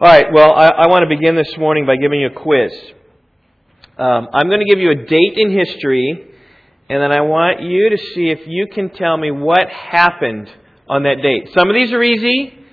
All right, well, I, I want to begin this morning by giving you a quiz. Um, I'm going to give you a date in history, and then I want you to see if you can tell me what happened on that date. Some of these are easy.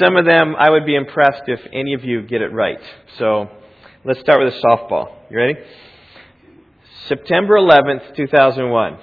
Some of them I would be impressed if any of you get it right. So let's start with a softball. You ready? September 11th, 2001.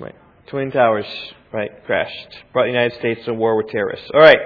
Right. Twin Towers, right, crashed. Brought the United States to war with terrorists. All right.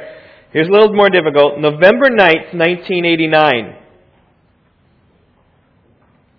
Here's a little more difficult. November 9th, 1989.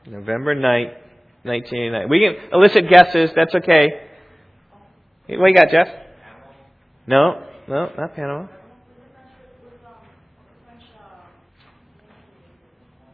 November 9th, 1989. We can elicit guesses. That's okay. What you got, Jeff? No, no, not Panama.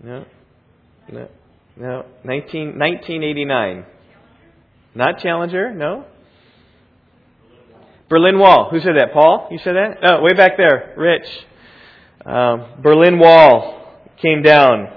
No, no, no. 19, 1989. Not Challenger, no. Berlin Wall. Who said that? Paul? You said that? Oh, way back there. Rich. Um, Berlin Wall came down.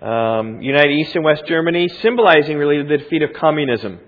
Um, united East and West Germany, symbolizing really the defeat of communism.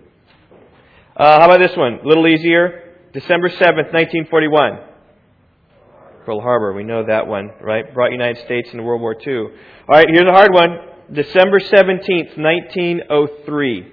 Uh, how about this one? A little easier. December 7th, 1941. Pearl Harbor, we know that one, right? Brought United States into World War II. All right, here's a hard one. December 17th, 1903.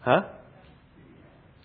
Huh?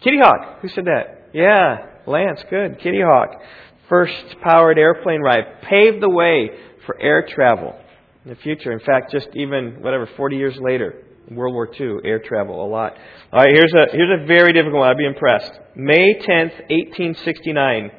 Kitty Hawk. Who said that? Yeah, Lance. Good. Kitty Hawk. First powered airplane ride. Paved the way for air travel in the future. In fact, just even, whatever, 40 years later, World War II, air travel a lot. All right, here's a, here's a very difficult one. I'd be impressed. May 10th, 1869.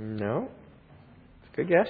No? Good guess.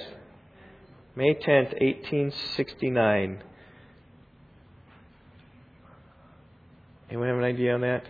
May 10th, 1869. Anyone have an idea on that?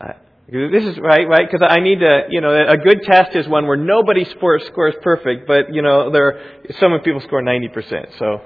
Uh, this is right, right? Because I need to, you know, a good test is one where nobody scores, scores perfect, but you know, there some people score ninety percent. So,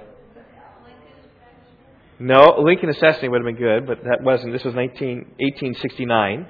no, Lincoln assassination would have been good, but that wasn't. This was 19, 1869.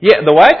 Yeah, the what?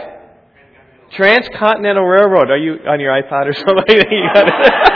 Transcontinental Railroad. Are you on your iPod or something?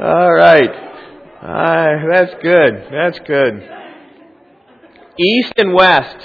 All right. Ah, that's good. That's good. East and west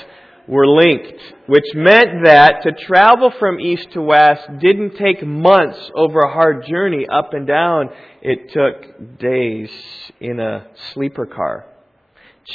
were linked, which meant that to travel from east to west didn't take months over a hard journey up and down. It took days in a sleeper car.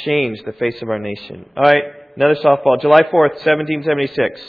Changed the face of our nation. All right, another softball. July 4th, 1776.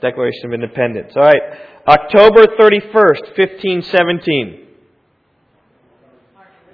Declaration of Independence. All right, October 31st, 1517.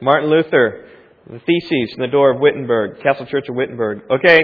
Martin Luther, the Theses in the door of Wittenberg, Castle Church of Wittenberg. Okay,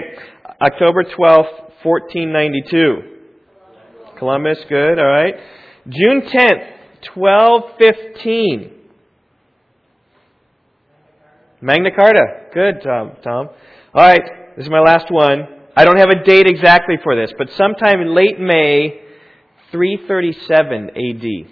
October 12th, 1492. Columbus, good, all right. June 10th, 1215. Magna Carta. Good, Tom. Tom. All right, this is my last one. I don't have a date exactly for this, but sometime in late May, 337 AD.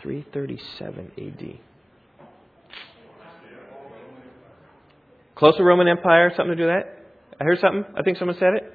337 AD. Closer Roman Empire, something to do that? I heard something? I think someone said it.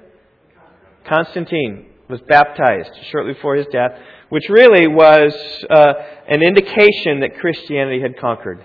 Constantine was baptized shortly before his death, which really was uh, an indication that Christianity had conquered.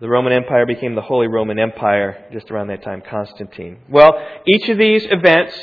The Roman Empire became the Holy Roman Empire just around that time, Constantine. Well, each of these events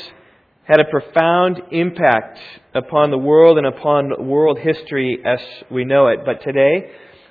had a profound impact upon the world and upon world history as we know it. But today,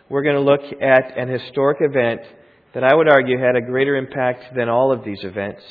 we're going to look at an historic event that I would argue had a greater impact than all of these events.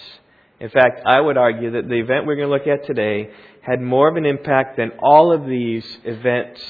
In fact, I would argue that the event we're going to look at today had more of an impact than all of these events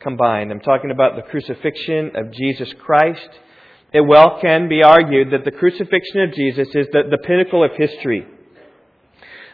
combined. I'm talking about the crucifixion of Jesus Christ. It well can be argued that the crucifixion of Jesus is the, the pinnacle of history,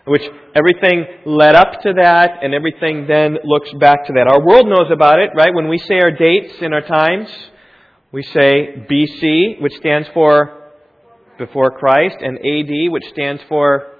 which everything led up to that and everything then looks back to that. Our world knows about it, right? When we say our dates and our times, we say BC, which stands for before Christ, and AD, which stands for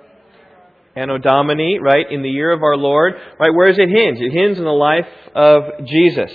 Anno Domini, right, in the year of our Lord. Right, where does it hinge? It hinges in the life of Jesus.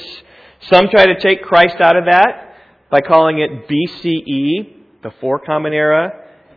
Some try to take Christ out of that by calling it BCE, before Common Era,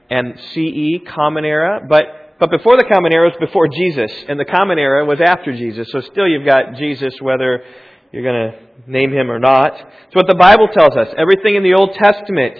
and CE, Common Era. But but before the Common Era was before Jesus, and the Common Era was after Jesus. So still you've got Jesus, whether you're going to name him or not. It's what the Bible tells us. Everything in the Old Testament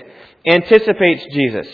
anticipates Jesus.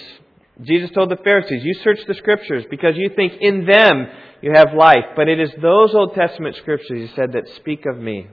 Jesus told the Pharisees, You search the Scriptures because you think in them you have life. But it is those Old Testament Scriptures, he said, that speak of me.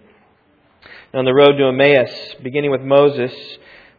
On the road to Emmaus, beginning with Moses,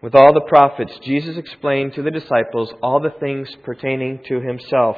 with all the prophets, Jesus explained to the disciples all the things pertaining to himself.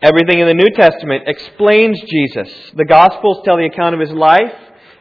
Everything in the New Testament explains Jesus. The Gospels tell the account of his life,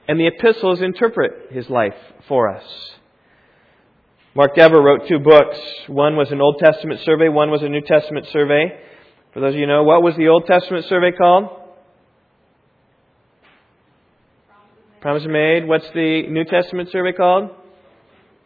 and the epistles interpret his life for us. Mark Dever wrote two books. One was an Old Testament survey, one was a New Testament survey. For those of you who know, what was the Old Testament survey called? Promises made. What's the New Testament survey called?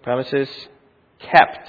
Promises kept.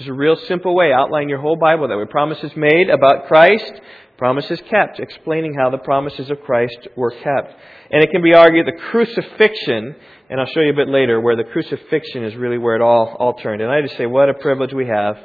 Just a real simple way, outline your whole Bible that way. Promises made about Christ, promises kept, explaining how the promises of Christ were kept. And it can be argued the crucifixion, and I'll show you a bit later, where the crucifixion is really where it all, all turned. And I just say, what a privilege we have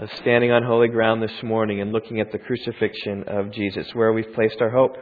of standing on holy ground this morning and looking at the crucifixion of Jesus, where we've placed our hope.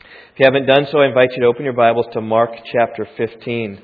If you haven't done so, I invite you to open your Bibles to Mark chapter 15.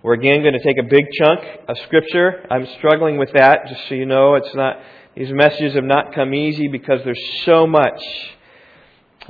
We're again going to take a big chunk of Scripture. I'm struggling with that, just so you know. It's not, these messages have not come easy because there's so much.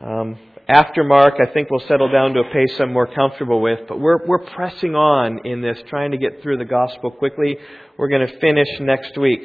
Um, after Mark, I think we'll settle down to a pace I'm more comfortable with, but we're, we're pressing on in this, trying to get through the gospel quickly. We're going to finish next week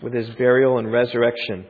with his burial and resurrection.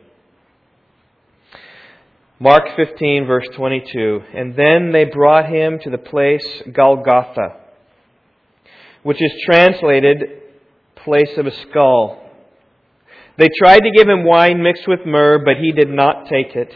Mark 15, verse 22. And then they brought him to the place Golgotha which is translated place of a skull. They tried to give him wine mixed with myrrh, but he did not take it.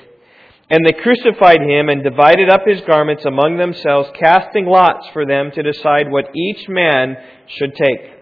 And they crucified him and divided up his garments among themselves, casting lots for them to decide what each man should take.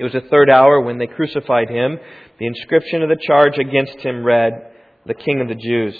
It was the third hour when they crucified him. The inscription of the charge against him read, The King of the Jews.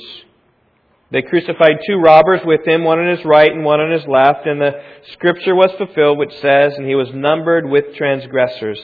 They crucified two robbers with him, one on his right and one on his left, and the scripture was fulfilled which says, And he was numbered with transgressors.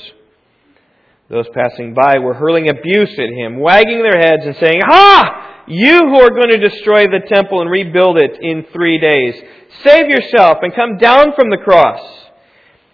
Those passing by were hurling abuse at him, wagging their heads and saying, Ha! You who are going to destroy the temple and rebuild it in three days, save yourself and come down from the cross.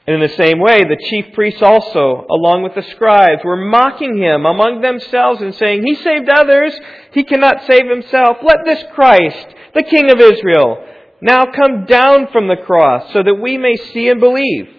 And in the same way, the chief priests also, along with the scribes, were mocking him among themselves and saying, He saved others, he cannot save himself. Let this Christ, the King of Israel, now come down from the cross so that we may see and believe.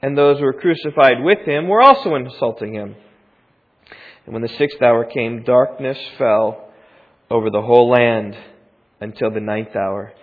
And those who were crucified with him were also insulting him. And when the sixth hour came, darkness fell over the whole land until the ninth hour.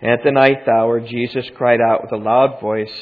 And at the ninth hour, Jesus cried out with a loud voice,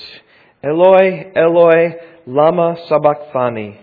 Eloi, Eloi, lama sabachthani,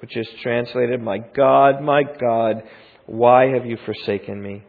which is translated, My God, my God, why have you forsaken me?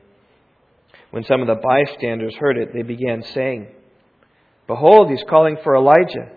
When some of the bystanders heard it, they began saying, Behold, he's calling for Elijah.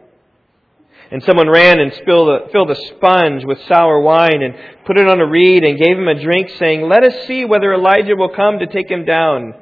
And someone ran and a, filled a sponge with sour wine and put it on a reed and gave him a drink, saying, Let us see whether Elijah will come to take him down.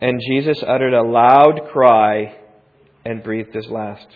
And Jesus uttered a loud cry and breathed his last.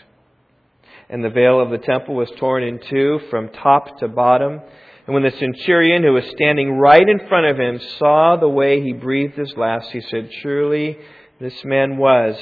And the veil of the temple was torn in two from top to bottom. And when the centurion who was standing right in front of him saw the way he breathed his last, he said, Truly, this man was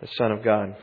the Son of God.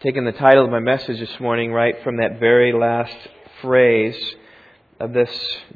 Taking the title of my message this morning right from that very last phrase of this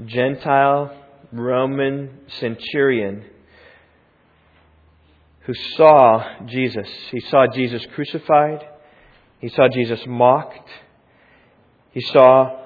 Gentile Roman centurion who saw Jesus. He saw Jesus crucified. He saw Jesus mocked. He saw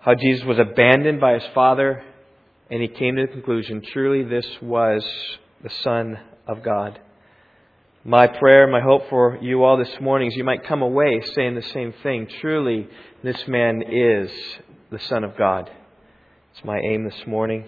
how Jesus was abandoned by his Father. And he came to the conclusion truly, this was the Son of God. My prayer, my hope for you all this morning is you might come away saying the same thing. Truly, this man is the Son of God. It's my aim this morning.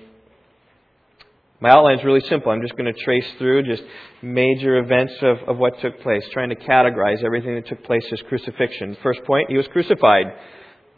My outline is really simple. I'm just going to trace through just major events of, of what took place, trying to categorize everything that took place as crucifixion. First point, he was crucified.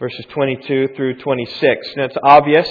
Verses 22 through 26. Now it's obvious.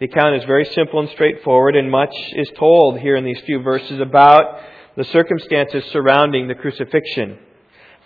The account is very simple and straightforward, and much is told here in these few verses about the circumstances surrounding the crucifixion.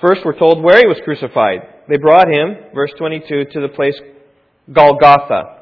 First, we're told where he was crucified. They brought him, verse 22, to the place Golgotha,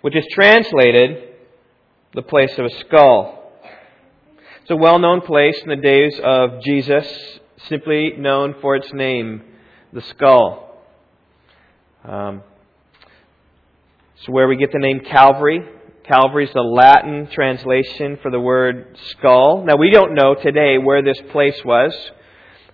which is translated the place of a skull. It's a well known place in the days of Jesus, simply known for its name, the skull. Um, it's where we get the name Calvary. Calvary is the Latin translation for the word skull. Now, we don't know today where this place was.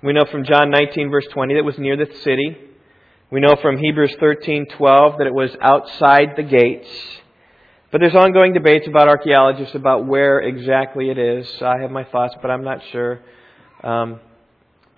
We know from John 19, verse 20, that it was near the city. We know from Hebrews 13:12 that it was outside the gates. But there's ongoing debates about archaeologists about where exactly it is. I have my thoughts, but I'm not sure. Um,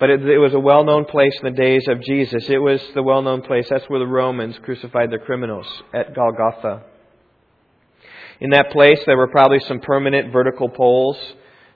but it, it was a well-known place in the days of Jesus. It was the well-known place. That's where the Romans crucified their criminals at Golgotha. In that place, there were probably some permanent vertical poles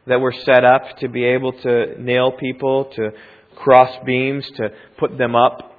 that were set up to be able to nail people, to cross beams, to put them up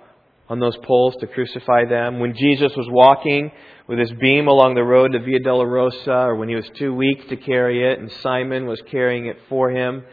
on those poles to crucify them. When Jesus was walking with his beam along the road to Via Dolorosa, or when he was too weak to carry it and Simon was carrying it for him,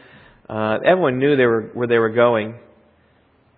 uh, everyone knew they were, where they were going.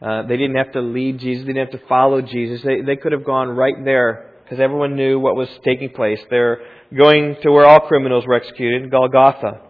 Uh, they didn't have to lead Jesus. They didn't have to follow Jesus. They, they could have gone right there because everyone knew what was taking place. They're going to where all criminals were executed, Golgotha.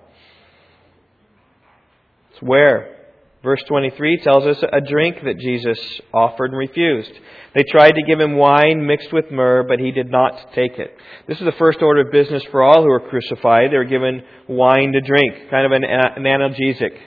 It's where? Verse 23 tells us a drink that Jesus offered and refused. They tried to give him wine mixed with myrrh, but he did not take it. This is the first order of business for all who were crucified. They were given wine to drink, kind of an, an analgesic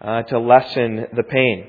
uh, to lessen the pain.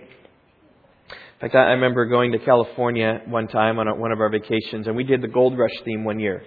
In fact, I remember going to California one time on one of our vacations, and we did the Gold Rush theme one year.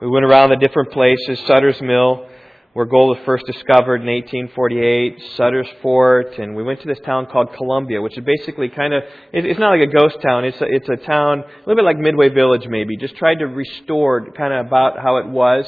We went around the different places, Sutter's Mill, where gold was first discovered in 1848, Sutter's Fort, and we went to this town called Columbia, which is basically kind of, it's not like a ghost town, it's a, it's a town, a little bit like Midway Village maybe, just tried to restore kind of about how it was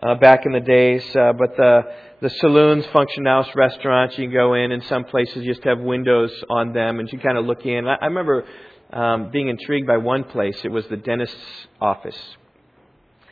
uh, back in the days, uh, but the, the saloons, function house, restaurants, you can go in, and some places just have windows on them, and you kind of look in. I, I remember um, being intrigued by one place, it was the dentist's office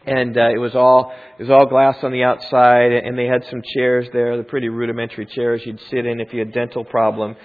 and uh, it was all it was all glass on the outside, and they had some chairs there, the pretty rudimentary chairs you'd sit in if you had dental problem,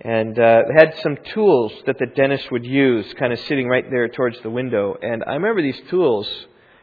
and uh, they had some tools that the dentist would use, kind of sitting right there towards the window. And I remember these tools.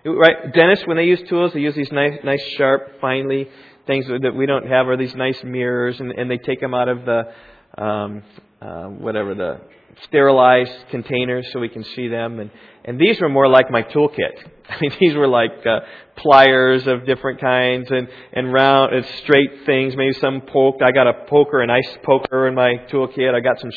Right, dentists when they use tools, they use these nice, nice, sharp, finely things that we don't have, or these nice mirrors, and, and they take them out of the um, uh, whatever the sterilized containers so we can see them. And, and these were more like my toolkit. I mean, these were like uh, pliers of different kinds and, and round and straight things, maybe some poked. I got a poker, an ice poker in my toolkit. I got some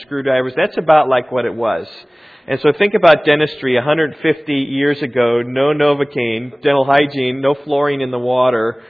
screwdrivers. That's about like what it was. And so think about dentistry 150 years ago, no Novocaine, dental hygiene, no fluorine in the water.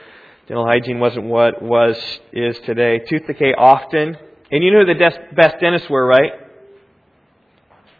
Dental hygiene wasn't what was is today. Tooth decay often. And you know who the best dentists were, right?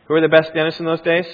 Who were the best dentists in those days?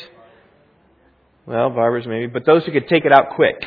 Well, barbers maybe, but those who could take it out quick.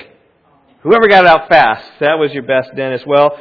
Whoever got it out fast, that was your best dentist. Well,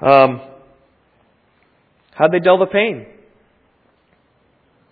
um, how'd they dull the pain?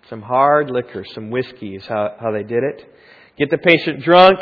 Some hard liquor, some whiskey is how, how they did it. Get the patient drunk,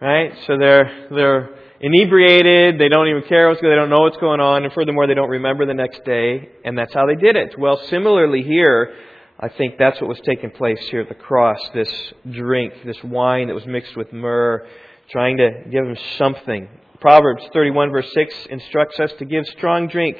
right? So they're, they're inebriated, they don't even care what's going they don't know what's going on, and furthermore, they don't remember the next day, and that's how they did it. Well, similarly here, I think that's what was taking place here at the cross this drink, this wine that was mixed with myrrh, trying to give him something. Proverbs 31, verse 6 instructs us to give strong drink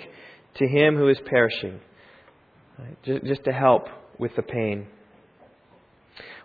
to him who is perishing, just to help with the pain.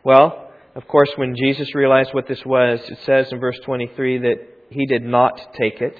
Well, of course, when Jesus realized what this was, it says in verse 23 that he did not take it.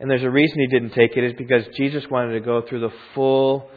And there's a reason he didn't take it, is because Jesus wanted to go through the full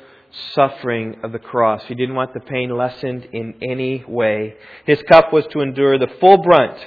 suffering of the cross. He didn't want the pain lessened in any way. His cup was to endure the full brunt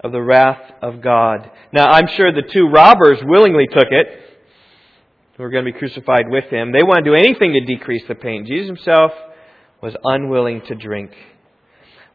of the wrath of God. Now, I'm sure the two robbers willingly took it, who were going to be crucified with him. They wanted to do anything to decrease the pain. Jesus himself was unwilling to drink.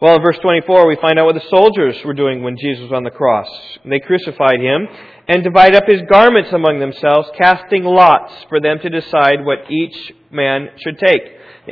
Well, in verse 24, we find out what the soldiers were doing when Jesus was on the cross. They crucified him and divided up his garments among themselves, casting lots for them to decide what each man should take.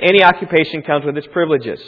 Any occupation comes with its privileges.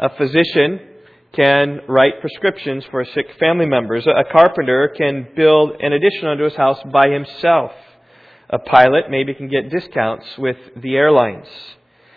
A physician can write prescriptions for sick family members. A carpenter can build an addition onto his house by himself. A pilot maybe can get discounts with the airlines.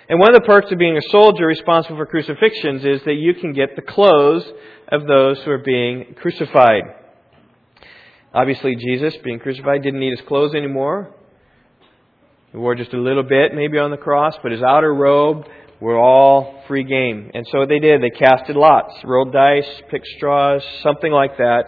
And one of the perks of being a soldier responsible for crucifixions is that you can get the clothes of those who are being crucified. Obviously, Jesus, being crucified, didn't need his clothes anymore. He wore just a little bit, maybe on the cross, but his outer robe were all free game. And so they did, they casted lots, rolled dice, picked straws, something like that.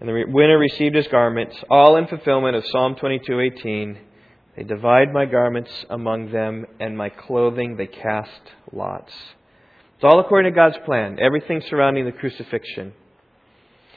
And the winner received his garments, all in fulfillment of Psalm 22:18. They divide my garments among them, and my clothing they cast lots. It's all according to God's plan, everything surrounding the crucifixion.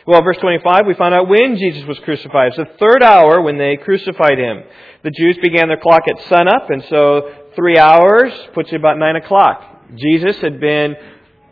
Well, verse 25, we find out when Jesus was crucified. It's the third hour when they crucified him. The Jews began their clock at sunup, and so three hours puts you about nine o'clock. Jesus had been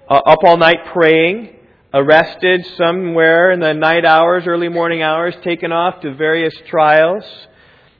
uh, up all night praying, arrested somewhere in the night hours, early morning hours, taken off to various trials.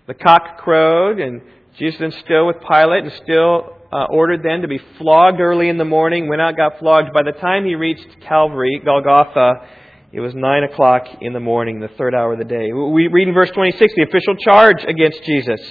The cock crowed, and Jesus then still with Pilate, and still uh, ordered then to be flogged early in the morning. Went out, got flogged. By the time he reached Calvary, Golgotha, it was 9 o'clock in the morning, the third hour of the day. We read in verse 26 the official charge against Jesus.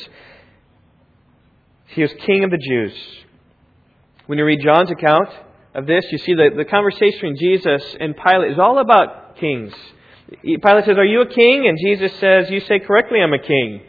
He was king of the Jews. When you read John's account of this, you see that the conversation between Jesus and Pilate is all about kings. Pilate says, Are you a king? And Jesus says, You say correctly, I'm a king.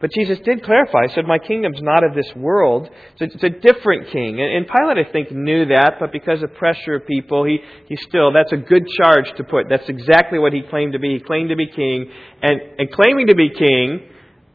But Jesus did clarify. He said, My kingdom's not of this world. So it's a different king. And Pilate, I think, knew that, but because of pressure of people, he, he still, that's a good charge to put. That's exactly what he claimed to be. He claimed to be king. And, and claiming to be king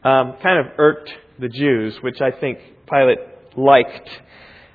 um, kind of irked the Jews, which I think Pilate liked.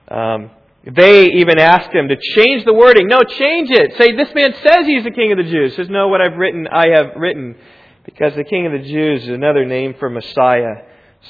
Um, they even asked him to change the wording. No, change it. Say, this man says he's the king of the Jews. He says, no, what I've written, I have written. Because the King of the Jews is another name for Messiah.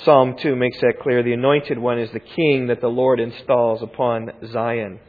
Psalm 2 makes that clear. The anointed one is the king that the Lord installs upon Zion.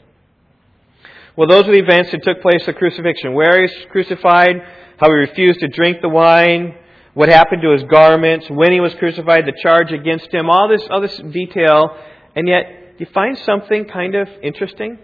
Well, those are the events that took place at the crucifixion. Where he was crucified, how he refused to drink the wine, what happened to his garments, when he was crucified, the charge against him, all this, all this detail. And yet, you find something kind of interesting?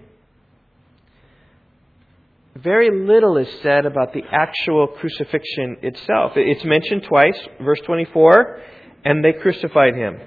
Very little is said about the actual crucifixion itself. It's mentioned twice, verse 24, and they crucified him.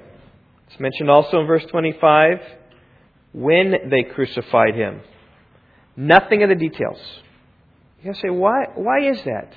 It's mentioned also in verse 25, when they crucified him. Nothing of the details. You gotta say, why, why is that?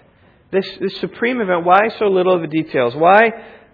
This, this supreme event, why so little of the details? Why,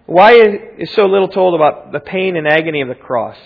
why is so little told about the pain and agony of the cross?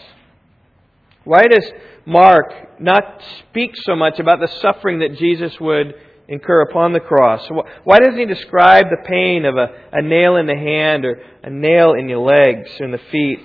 Why does Mark not speak so much about the suffering that Jesus would incur upon the cross? Why doesn't he describe the pain of a, a nail in the hand or a nail in your legs or in the feet?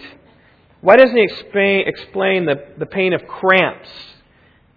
Why doesn't he explain, explain the, the pain of cramps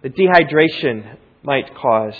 that dehydration might cause?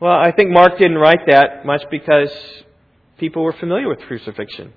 Well, I think Mark didn't write that much because people were familiar with crucifixion.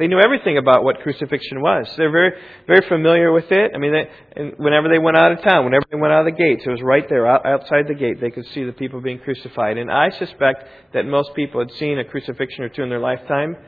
They knew everything about what crucifixion was. They're very, very familiar with it. I mean, they, and whenever they went out of town, whenever they went out of the gates, it was right there outside the gate. They could see the people being crucified. And I suspect that most people had seen a crucifixion or two in their lifetime.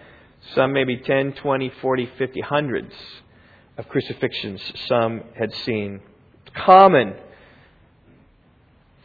Some maybe 10, 20, 40, 50, hundreds of crucifixions some had seen. Common.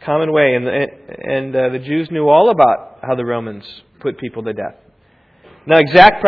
Common way. And, and uh, the Jews knew all about how the Romans put people to death. Now, exact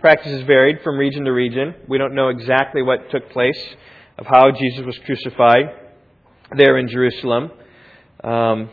practices varied from region to region. We don't know exactly what took place of how Jesus was crucified there in Jerusalem. Um,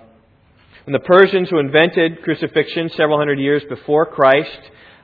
and the Persians who invented crucifixion several hundred years before Christ,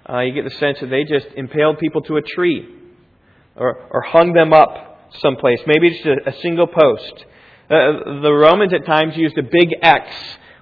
uh, you get the sense that they just impaled people to a tree or, or hung them up someplace, maybe just a, a single post. Uh, the Romans at times used a big X,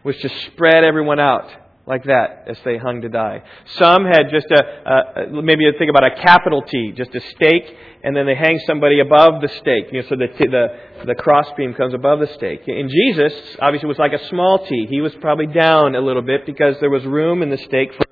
which just spread everyone out like that as they hung to die. Some had just a, a maybe think about a capital T, just a stake, and then they hang somebody above the stake, you know, so the t- the the crossbeam comes above the stake. In Jesus, obviously, was like a small T. He was probably down a little bit because there was room in the stake for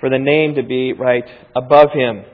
for the name to be right above him.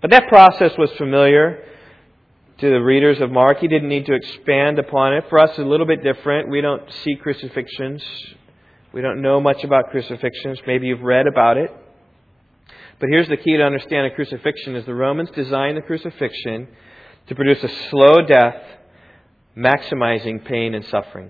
But that process was familiar to the readers of Mark. He didn't need to expand upon it. For us, it's a little bit different. We don't see crucifixions we don't know much about crucifixions. Maybe you've read about it. But here's the key to understand a crucifixion is the Romans designed the crucifixion to produce a slow death, maximizing pain and suffering.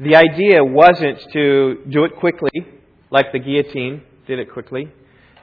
The idea wasn't to do it quickly, like the guillotine did it quickly.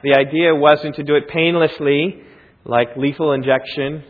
The idea wasn't to do it painlessly, like lethal injection,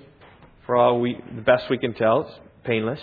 for all we, the best we can tell, it's painless.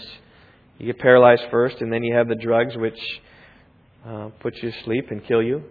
You get paralyzed first, and then you have the drugs, which uh, put you to sleep and kill you.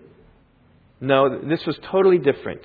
No, this was totally different.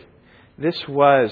this was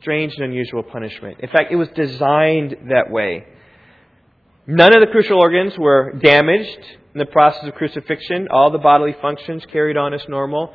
strange and unusual punishment. In fact, it was designed that way. None of the crucial organs were damaged in the process of crucifixion. All the bodily functions carried on as normal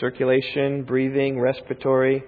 circulation, breathing, respiratory.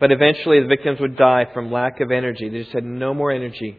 But eventually the victims would die from lack of energy. They just had no more energy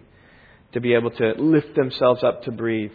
to be able to lift themselves up to breathe.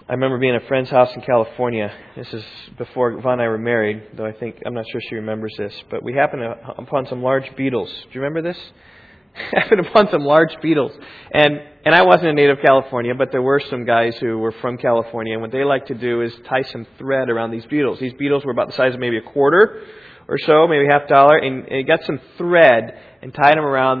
I remember being at a friend's house in California. This is before Yvonne and I were married, though I think, I'm not sure she remembers this. But we happened upon some large beetles. Do you remember this? happened upon some large beetles. And, and I wasn't a native California, but there were some guys who were from California. And what they like to do is tie some thread around these beetles. These beetles were about the size of maybe a quarter or so, maybe half dollar. And, and got some thread and tied them around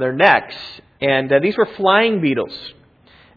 their necks. And uh, these were flying beetles.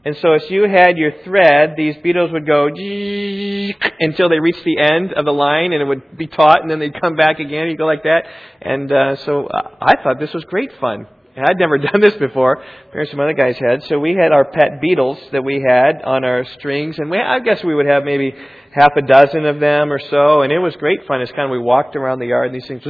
And so as you had your thread, these beetles would go until they reached the end of the line and it would be taut and then they'd come back again. You go like that. And uh, so uh, I thought this was great fun. I'd never done this before. Apparently some other guys had. So we had our pet beetles that we had on our strings and we, I guess we would have maybe half a dozen of them or so. And it was great fun. It's kind of, we walked around the yard and these things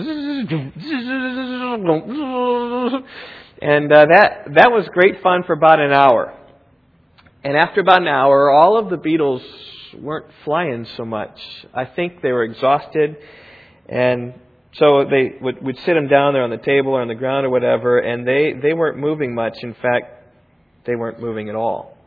and uh, that, that was great fun for about an hour. And after about an hour, all of the beetles weren't flying so much. I think they were exhausted. And so they would, would sit them down there on the table or on the ground or whatever, and they, they weren't moving much. In fact, they weren't moving at all.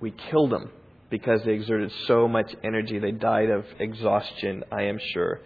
We killed them because they exerted so much energy. They died of exhaustion, I am sure.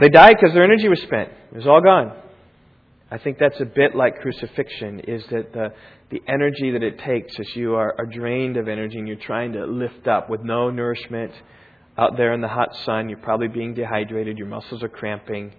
They died because their energy was spent. It was all gone. I think that's a bit like crucifixion, is that the, the energy that it takes as you are, are drained of energy and you're trying to lift up with no nourishment out there in the hot sun. You're probably being dehydrated. Your muscles are cramping.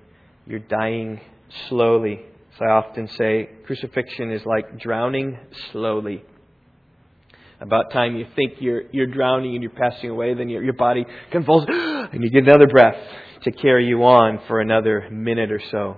You're dying slowly. As I often say, crucifixion is like drowning slowly. About time you think you're, you're drowning and you're passing away, then your, your body convulses and you get another breath to carry you on for another minute or so.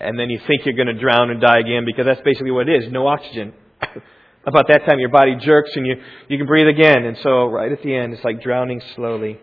And then you think you're going to drown and die again because that's basically what it is no oxygen. About that time, your body jerks and you, you can breathe again. And so, right at the end, it's like drowning slowly.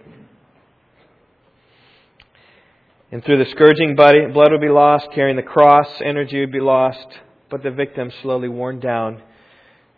And through the scourging, blood would be lost. Carrying the cross, energy would be lost. But the victim, slowly worn down,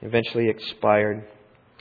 eventually expired.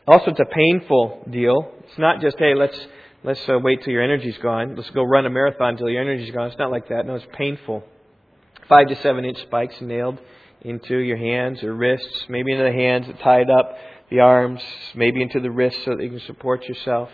Also, it's a painful deal. It's not just, hey, let's, let's uh, wait till your energy's gone. Let's go run a marathon until your energy's gone. It's not like that. No, it's painful. Five to seven inch spikes nailed into your hands or wrists, maybe into the hands that tied up the arms, maybe into the wrists so that you can support yourself.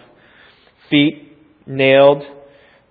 Feet nailed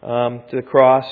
um, to the cross.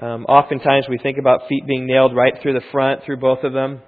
Um, oftentimes we think about feet being nailed right through the front, through both of them.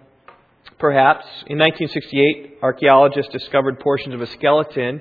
Perhaps. In 1968, archaeologists discovered portions of a skeleton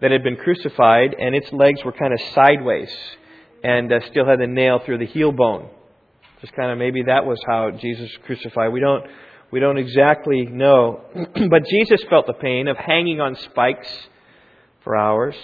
that had been crucified, and its legs were kind of sideways and uh, still had the nail through the heel bone. Just kind of maybe that was how Jesus crucified. We don't, we don't exactly know. but Jesus felt the pain of hanging on spikes for hours.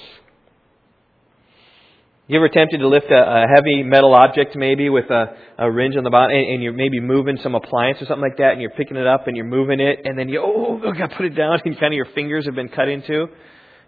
You ever tempted to lift a, a heavy metal object maybe with a, a wrench on the bottom and, and, you're maybe moving some appliance or something like that and you're picking it up and you're moving it and then you, oh, oh, oh I gotta put it down and kind of your fingers have been cut into.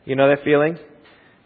You know that feeling?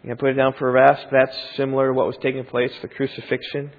You gotta put it down for a rest. That's similar to what was taking place, the crucifixion.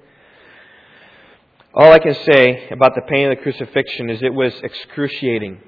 All I can say about the pain of the crucifixion is it was excruciating.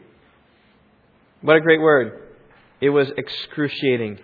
What a great word. It was excruciating.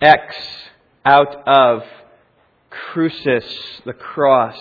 X out of crucis, the cross.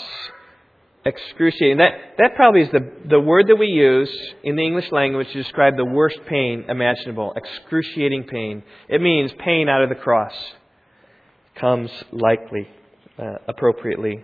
Excruciating. That, that probably is the, the word that we use in the English language to describe the worst pain imaginable. Excruciating pain. It means pain out of the cross. Comes likely, uh, appropriately.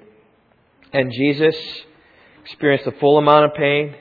And Jesus experienced the full amount of pain.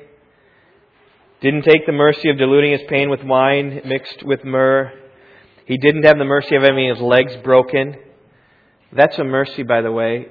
Didn't take the mercy of diluting his pain with wine mixed with myrrh. He didn't have the mercy of having his legs broken. That's a mercy, by the way.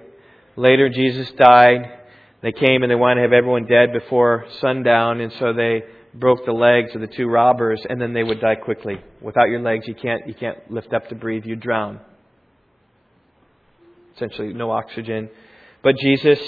Later, Jesus died. They came and they wanted to have everyone dead before sundown, and so they broke the legs of the two robbers, and then they would die quickly. Without your legs, you can't, you can't lift up to breathe. You drown. Essentially, no oxygen. But Jesus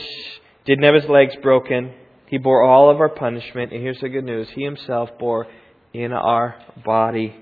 didn't have his legs broken. He bore all of our punishment. And here's the good news He himself bore in our body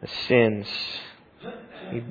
the sins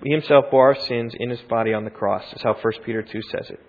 He himself bore our sins in his body on the cross. That's how 1 Peter 2 says it.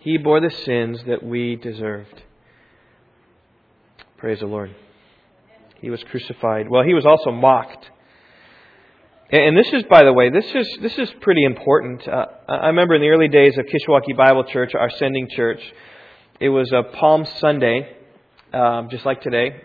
He bore the sins that we deserved. Praise the Lord. He was crucified. Well, he was also mocked. And this is, by the way, this is this is pretty important. Uh, I remember in the early days of Kishwaukee Bible Church, our sending church, it was a Palm Sunday, um, just like today.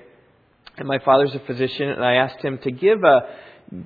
And my father's a physician, and I asked him to give a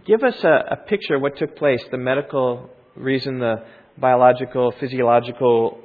give us a, a picture of what took place, the medical reason, the biological, physiological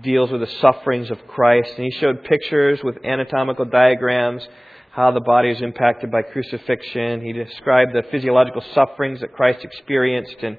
deals with the sufferings of Christ. And he showed pictures with anatomical diagrams how the body is impacted by crucifixion. He described the physiological sufferings that Christ experienced. And,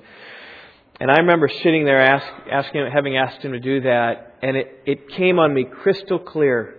and I remember sitting there ask, asking, having asked him to do that, and it, it came on me crystal clear.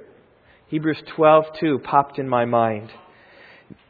Hebrews 12:2 popped in my mind.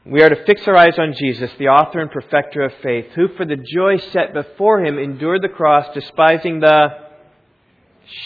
We are to fix our eyes on Jesus, the author and perfecter of faith, who for the joy set before him endured the cross, despising the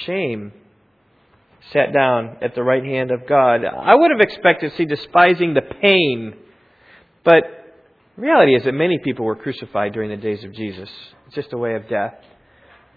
shame sat down at the right hand of God. I would have expected to see despising the pain, but reality is that many people were crucified during the days of Jesus. It's just a way of death.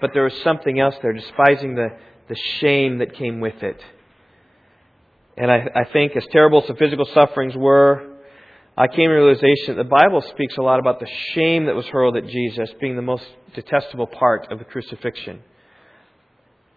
But there was something else there, despising the, the shame that came with it. And I, I think, as terrible as the physical sufferings were, I came to the realization that the Bible speaks a lot about the shame that was hurled at Jesus being the most detestable part of the crucifixion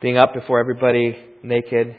being up before everybody naked,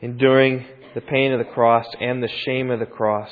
enduring the pain of the cross and the shame of the cross.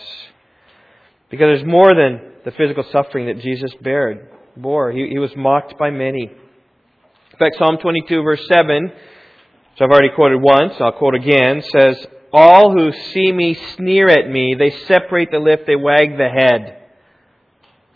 Because there's more than the physical suffering that Jesus bared, bore. He, he was mocked by many. In fact, Psalm 22, verse 7, which I've already quoted once, I'll quote again, says, All who see me sneer at me. They separate the lip, they wag the head.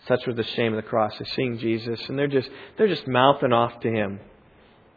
Such was the shame of the cross. They're seeing Jesus, and they're just, they're just mouthing off to him.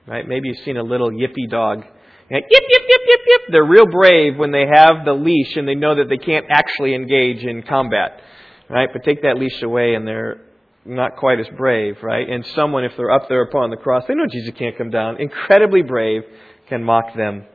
Right? Maybe you've seen a little yippy dog. Yip, yip, yip, yip, yip. They're real brave when they have the leash and they know that they can't actually engage in combat. Right? But take that leash away and they're not quite as brave, right? And someone, if they're up there upon the cross, they know Jesus can't come down. Incredibly brave can mock them.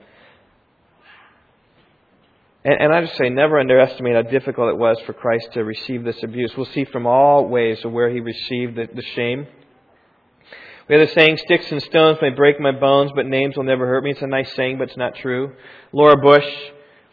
And, and I just say, never underestimate how difficult it was for Christ to receive this abuse. We'll see from all ways of where he received the, the shame. We have the saying, sticks and stones may break my bones, but names will never hurt me. It's a nice saying, but it's not true. Laura Bush,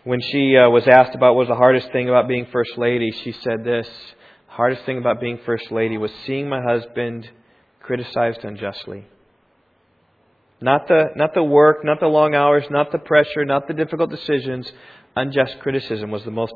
when she uh, was asked about what was the hardest thing about being First Lady, she said this hardest thing about being First Lady was seeing my husband criticized unjustly. Not the, not the work, not the long hours, not the pressure, not the difficult decisions. Unjust criticism was the most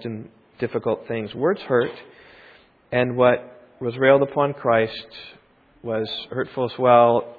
difficult things. Words hurt, and what was railed upon Christ was hurtful as well.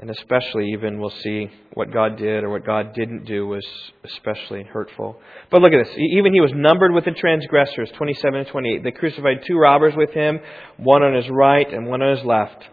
And especially, even we'll see what God did or what God didn't do was especially hurtful. But look at this. Even he was numbered with the transgressors, 27 and 28. They crucified two robbers with him, one on his right and one on his left.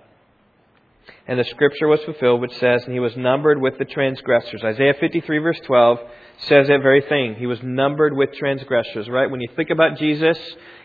And the scripture was fulfilled, which says, And he was numbered with the transgressors. Isaiah 53, verse 12, says that very thing. He was numbered with transgressors, right? When you think about Jesus,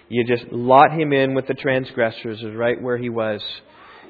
you just lot him in with the transgressors, is right where he was.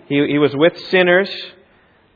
He, he was with sinners.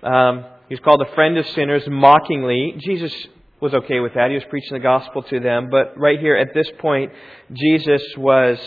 Um, he was called a friend of sinners mockingly. Jesus was okay with that. He was preaching the gospel to them. But right here at this point, Jesus was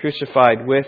crucified with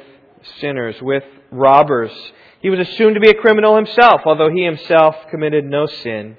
sinners, with robbers. He was assumed to be a criminal himself, although he himself committed no sin.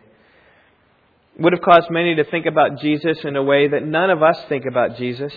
Would have caused many to think about Jesus in a way that none of us think about Jesus.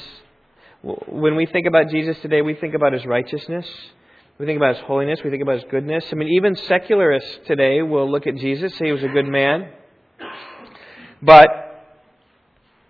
When we think about Jesus today, we think about his righteousness. We think about his holiness. We think about his goodness. I mean, even secularists today will look at Jesus, say he was a good man. But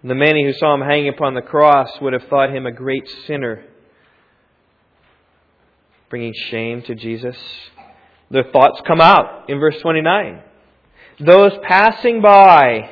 the many who saw him hanging upon the cross would have thought him a great sinner, bringing shame to Jesus. Their thoughts come out in verse 29. Those passing by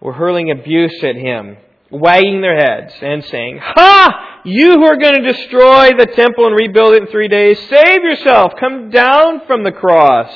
were hurling abuse at him wagging their heads and saying, Ha! You who are going to destroy the temple and rebuild it in three days, save yourself! Come down from the cross!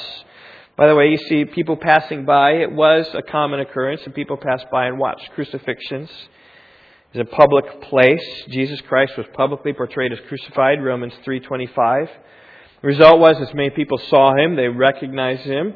By the way, you see people passing by. It was a common occurrence, and people passed by and watched crucifixions. It's a public place. Jesus Christ was publicly portrayed as crucified, Romans 3.25. The result was, as many people saw him, they recognized him.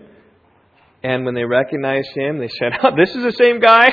And when they recognized him, they said, oh, This is the same guy?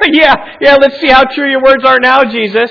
yeah, yeah, let's see how true your words are now, Jesus.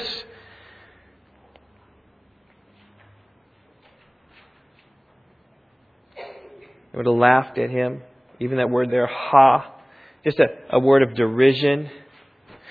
They would have laughed at him. Even that word there, ha, just a, a word of derision.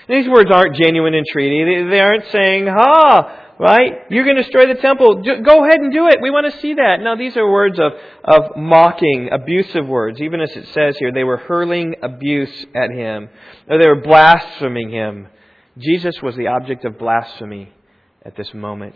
These words aren't genuine entreaty. They, they aren't saying, ha, right? You're going to destroy the temple. Go ahead and do it. We want to see that. Now, these are words of, of mocking, abusive words. Even as it says here, they were hurling abuse at him, or they were blaspheming him. Jesus was the object of blasphemy at this moment.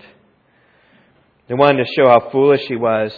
They wanted to show how foolish he was.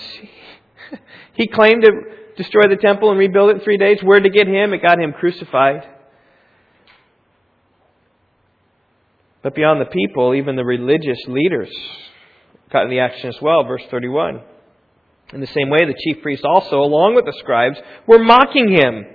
he claimed to destroy the temple and rebuild it in three days. Where to get him? It got him crucified. But beyond the people, even the religious leaders got in the action as well. Verse 31. In the same way, the chief priests also, along with the scribes, were mocking him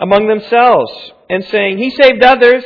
among themselves and saying, He saved others.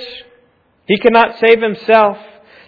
He cannot save himself.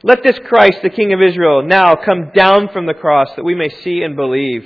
Let this Christ, the King of Israel, now come down from the cross that we may see and believe.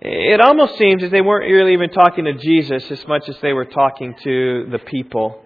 It almost seems as they weren't really even talking to Jesus as much as they were talking to the people.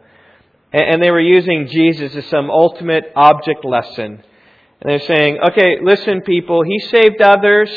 And they were using Jesus as some ultimate object lesson. And they're saying, okay, listen, people, he saved others,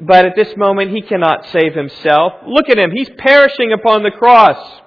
but at this moment he cannot save himself. Look at him. He's perishing upon the cross.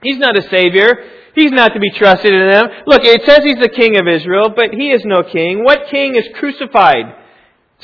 He's not a savior. He's not to be trusted in them. Look, it says he's the king of Israel, but he is no king. What king is crucified?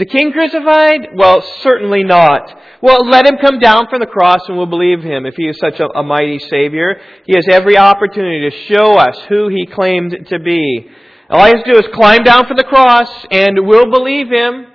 The king crucified? Well, certainly not. Well, let him come down from the cross and we'll believe him if he is such a, a mighty Savior. He has every opportunity to show us who he claimed to be. All he has to do is climb down from the cross and we'll believe him.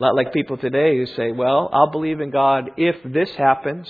Not like people today who say, well, I'll believe in God if this happens.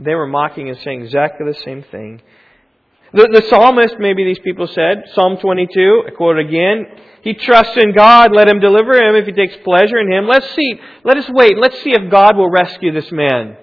They were mocking and saying exactly the same thing. The, the psalmist, maybe these people said, Psalm 22, I quote again, he trusts in God, let him deliver him if he takes pleasure in him. Let's see, let us wait, let's see if God will rescue this man.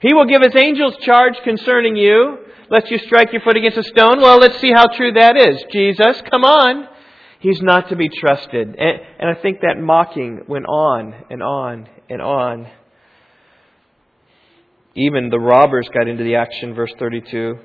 He will give his angels charge concerning you, lest you strike your foot against a stone. Well, let's see how true that is. Jesus, come on. He's not to be trusted. And, and I think that mocking went on and on and on. Even the robbers got into the action, verse 32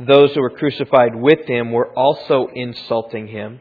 those who were crucified with him were also insulting him.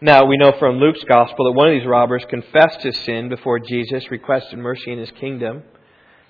Now, we know from Luke's gospel that one of these robbers confessed his sin before Jesus, requested mercy in his kingdom,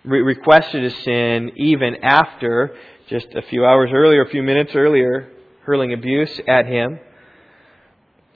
re- requested his sin even after, just a few hours earlier, a few minutes earlier, hurling abuse at him.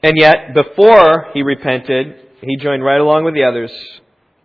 And yet, before he repented, he joined right along with the others.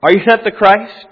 Are you not the Christ?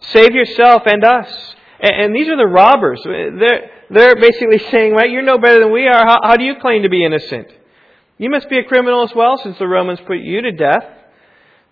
Save yourself and us. And, and these are the robbers. They're, they're basically saying, right, you're no better than we are. How, how do you claim to be innocent? You must be a criminal as well, since the Romans put you to death.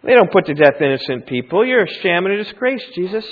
They don't put to death innocent people. You're a sham and a disgrace, Jesus.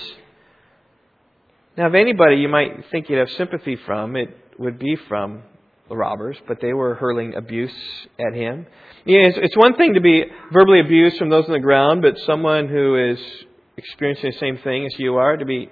Now, if anybody you might think you'd have sympathy from, it would be from the robbers, but they were hurling abuse at him. Yeah, it's, it's one thing to be verbally abused from those on the ground, but someone who is experiencing the same thing as you are to be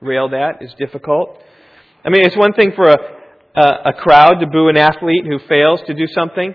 railed at is difficult. I mean, it's one thing for a, a, a crowd to boo an athlete who fails to do something,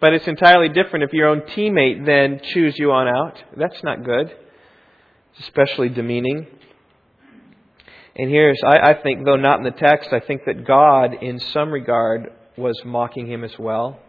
but it's entirely different if your own teammate then chews you on out. That's not good. It's especially demeaning. And here's, I, I think, though not in the text, I think that God, in some regard, was mocking him as well.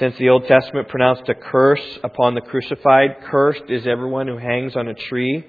Since the Old Testament pronounced a curse upon the crucified, cursed is everyone who hangs on a tree.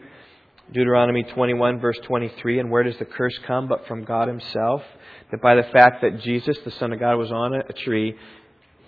Deuteronomy 21, verse 23. And where does the curse come but from God Himself? That by the fact that Jesus, the Son of God, was on a tree,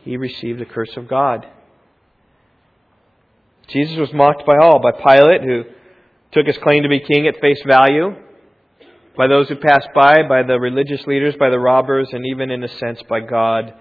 He received the curse of God. Jesus was mocked by all, by Pilate, who took his claim to be king at face value, by those who passed by, by the religious leaders, by the robbers, and even in a sense by God.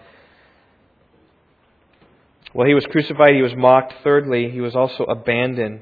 While he was crucified, he was mocked. Thirdly, he was also abandoned.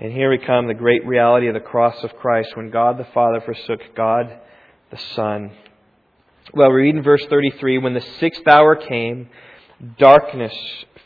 And here we come, the great reality of the cross of Christ, when God the Father forsook God the Son. Well, we read in verse 33 when the sixth hour came, darkness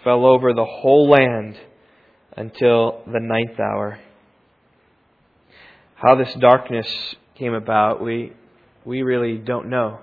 fell over the whole land until the ninth hour. How this darkness came about, we, we really don't know.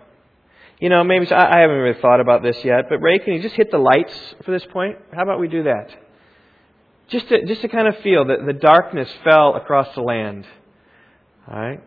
You know, maybe I haven't really thought about this yet, but Ray, can you just hit the lights for this point? How about we do that? Just to, just to kind of feel that the darkness fell across the land. All right?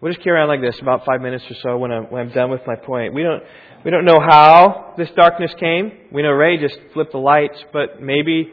We'll just carry on like this about five minutes or so when I'm, when I'm done with my point. We don't, we don't know how this darkness came. We know Ray just flipped the lights, but maybe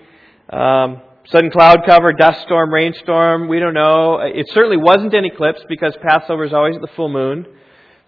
um, sudden cloud cover, dust storm, rainstorm, we don't know. It certainly wasn't an eclipse because Passover is always at the full moon.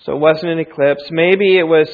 So it wasn't an eclipse. Maybe it was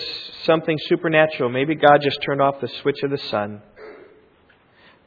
something supernatural. Maybe God just turned off the switch of the sun.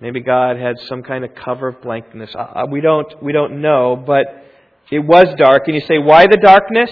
Maybe God had some kind of cover of blankness. We don't, we don't know, but it was dark. And you say, why the darkness?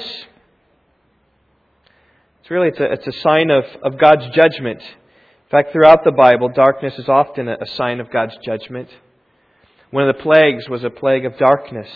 It's really, it's a, it's a sign of, of God's judgment. In fact, throughout the Bible, darkness is often a, a sign of God's judgment. One of the plagues was a plague of darkness.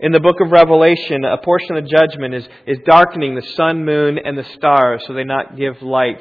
In the book of Revelation, a portion of the judgment is, is darkening the sun, moon, and the stars so they not give light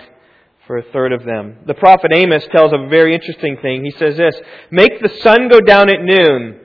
for a third of them. The prophet Amos tells a very interesting thing. He says this Make the sun go down at noon,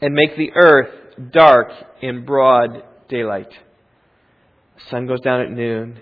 and make the earth dark in broad daylight. The sun goes down at noon,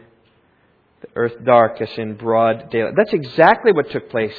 the earth dark as in broad daylight. That's exactly what took place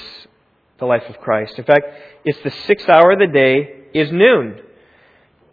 the life of Christ. In fact, it's the sixth hour of the day is noon.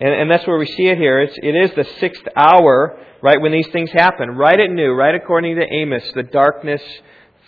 And, and that's where we see it here. It's, it is the sixth hour, right, when these things happen. Right at noon, right according to Amos, the darkness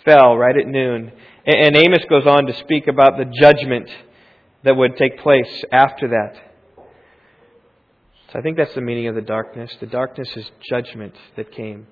fell right at noon. And, Amos goes on to speak about the judgment that would take place after that. So I think that's the meaning of the darkness. The darkness is judgment that came.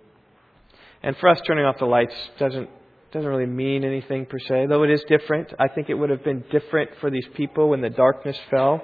And for us, turning off the lights doesn't doesn't really mean anything per se, though it is different. I think it would have been different for these people when the darkness fell.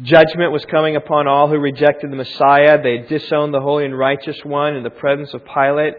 Judgment was coming upon all who rejected the Messiah. They disowned the holy and righteous one in the presence of Pilate.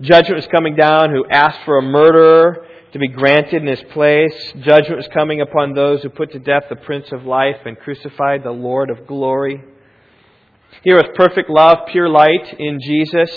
Judgment was coming down who asked for a murderer to be granted in his place. Judgment was coming upon those who put to death the Prince of Life and crucified the Lord of glory. Here was perfect love, pure light in Jesus,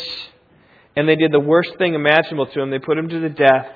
and they did the worst thing imaginable to him. They put him to the death,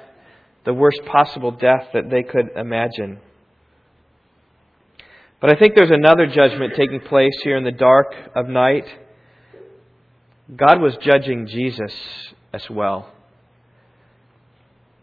the worst possible death that they could imagine. But I think there's another judgment taking place here in the dark of night. God was judging Jesus as well.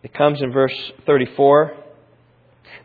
It comes in verse 34.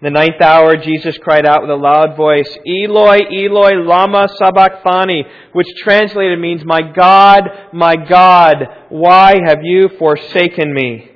In the ninth hour, Jesus cried out with a loud voice, Eloi, Eloi, lama sabachthani, which translated means, My God, my God, why have you forsaken me?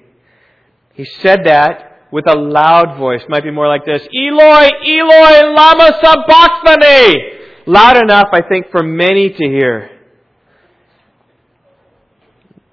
He said that with a loud voice. Might be more like this, Eloi, Eloi, lama sabachthani! Loud enough, I think, for many to hear.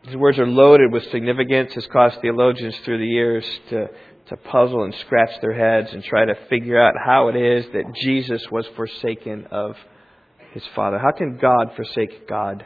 These words are loaded with significance, has caused theologians through the years to, to puzzle and scratch their heads and try to figure out how it is that Jesus was forsaken of his Father. How can God forsake God?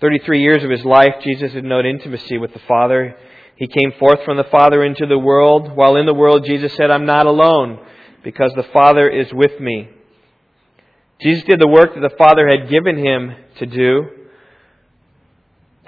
33 years of his life, Jesus had known intimacy with the Father. He came forth from the Father into the world. While in the world, Jesus said, I'm not alone because the Father is with me. Jesus did the work that the Father had given him to do.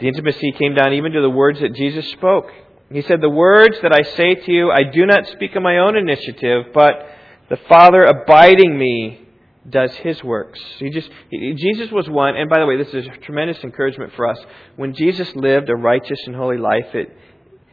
The intimacy came down even to the words that Jesus spoke. He said, The words that I say to you, I do not speak of my own initiative, but the Father abiding me does his works. He just, he, Jesus was one, and by the way, this is a tremendous encouragement for us. When Jesus lived a righteous and holy life, it,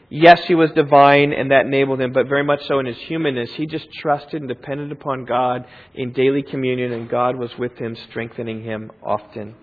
yes, he was divine, and that enabled him, but very much so in his humanness, he just trusted and depended upon God in daily communion, and God was with him, strengthening him often.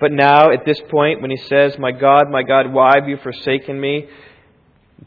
But now, at this point, when he says, My God, my God, why have you forsaken me?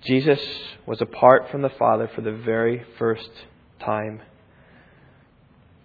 Jesus was apart from the Father for the very first time.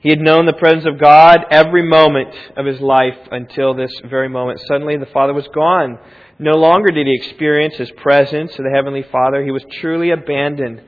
He had known the presence of God every moment of his life until this very moment. Suddenly, the Father was gone. No longer did he experience his presence of the Heavenly Father. He was truly abandoned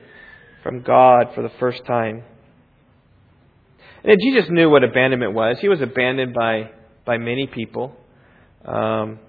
from God for the first time. And Jesus knew what abandonment was. He was abandoned by, by many people. Um,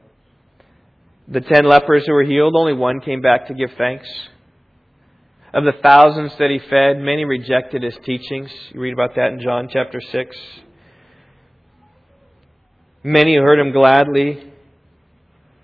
the ten lepers who were healed, only one came back to give thanks. Of the thousands that he fed, many rejected his teachings. You read about that in John chapter 6. Many who heard him gladly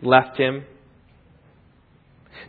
left him.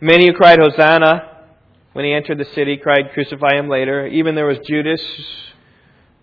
Many who cried, Hosanna, when he entered the city, cried, Crucify him later. Even there was Judas,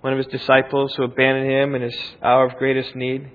one of his disciples, who abandoned him in his hour of greatest need.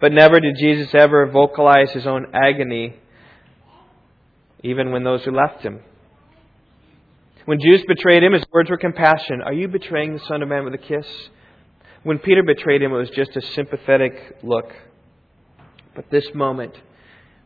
But never did Jesus ever vocalize his own agony, even when those who left him. When Judas betrayed him, his words were compassion. Are you betraying the Son of Man with a kiss? When Peter betrayed him, it was just a sympathetic look. But this moment,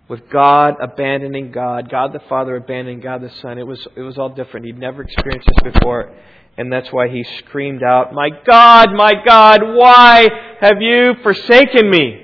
with God abandoning God, God the Father abandoning God the Son. It was, it was all different. He'd never experienced this before. And that's why he screamed out, My God, my God, why have you forsaken me?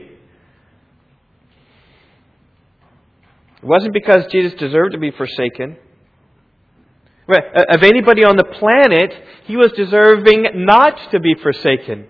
It wasn't because Jesus deserved to be forsaken. Uh, of anybody on the planet, he was deserving not to be forsaken.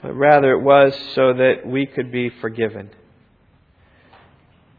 But rather, it was so that we could be forgiven.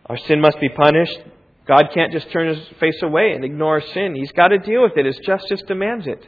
Our sin must be punished. God can't just turn his face away and ignore sin. He's got to deal with it as justice demands it.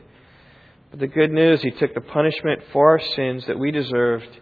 But the good news, he took the punishment for our sins that we deserved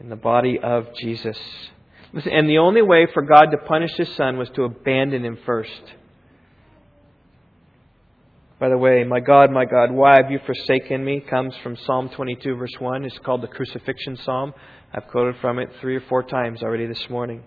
in the body of Jesus. And the only way for God to punish his son was to abandon him first. By the way, my God, my God, why have you forsaken me? comes from Psalm 22, verse 1. It's called the crucifixion psalm. I've quoted from it three or four times already this morning.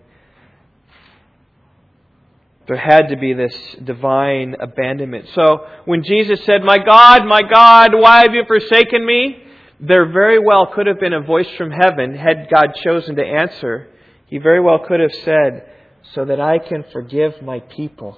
There had to be this divine abandonment. So when Jesus said, My God, my God, why have you forsaken me? There very well could have been a voice from heaven had God chosen to answer. He very well could have said, So that I can forgive my people.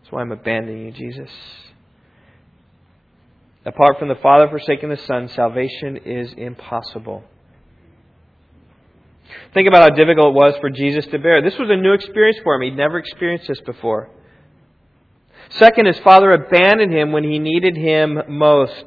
That's why I'm abandoning you, Jesus. Apart from the Father forsaking the Son, salvation is impossible. Think about how difficult it was for Jesus to bear. This was a new experience for him. He'd never experienced this before. Second, his father abandoned him when he needed him most.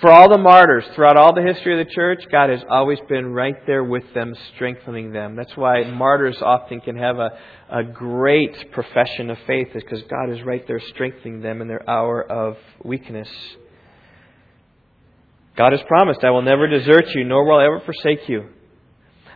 For all the martyrs throughout all the history of the church, God has always been right there with them, strengthening them. That's why martyrs often can have a, a great profession of faith, is because God is right there strengthening them in their hour of weakness. God has promised, I will never desert you, nor will I ever forsake you.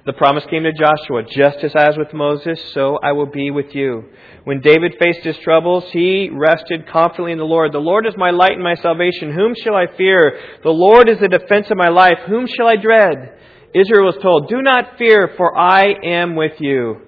The promise came to Joshua, just as I was with Moses, so I will be with you. When David faced his troubles, he rested confidently in the Lord. The Lord is my light and my salvation. Whom shall I fear? The Lord is the defense of my life. Whom shall I dread? Israel was told, Do not fear, for I am with you.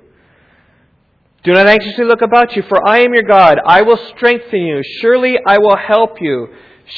Do not anxiously look about you, for I am your God. I will strengthen you. Surely I will help you.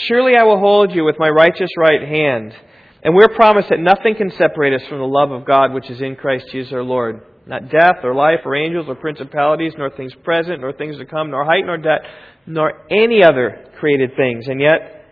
Surely I will hold you with my righteous right hand. And we're promised that nothing can separate us from the love of God which is in Christ Jesus our Lord. Not death or life or angels or principalities, nor things present, nor things to come, nor height nor depth, nor any other created things. And yet,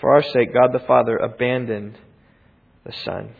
for our sake, God the Father abandoned the Son.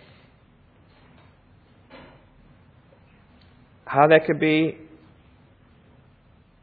How that could be,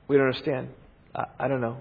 we don't understand. I, I don't know.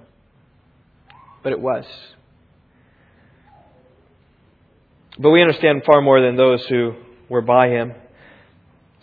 But it was. But we understand far more than those who were by him.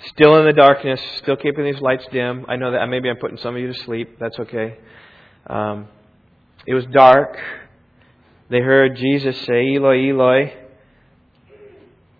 Still in the darkness, still keeping these lights dim. I know that maybe I'm putting some of you to sleep. That's okay. Um, it was dark. They heard Jesus say, Eloi, Eloi,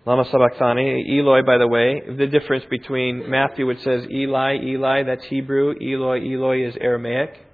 Lama Sabachthani. Eloi, by the way, the difference between Matthew, which says Eli, Eli, that's Hebrew. Eloi, Eloi is Aramaic.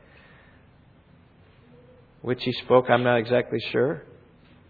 Which he spoke, I'm not exactly sure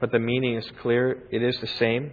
but the meaning is clear. It is the same.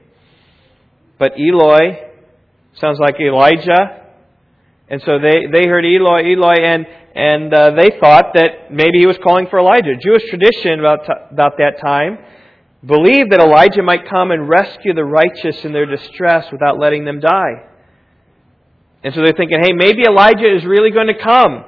But Eloi sounds like Elijah. And so they, they heard Eloi, Eloi, and, and uh, they thought that maybe he was calling for Elijah. Jewish tradition about, t- about that time believed that Elijah might come and rescue the righteous in their distress without letting them die. And so they're thinking, hey, maybe Elijah is really going to come.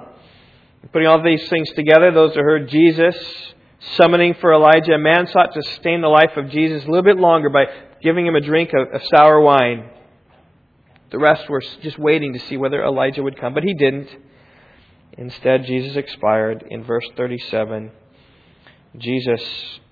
Putting all these things together, those who heard Jesus summoning for Elijah, a man sought to sustain the life of Jesus a little bit longer by giving him a drink of, of sour wine. The rest were just waiting to see whether Elijah would come, but he didn't. Instead, Jesus expired. In verse 37, Jesus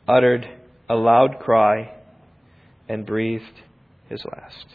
uttered a loud cry and breathed his last.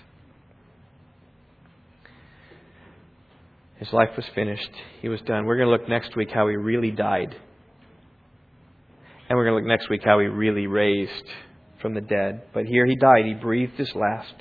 His life was finished. He was done. We're going to look next week how he really died. And we're going to look next week how he really raised from the dead. But here he died. He breathed his last.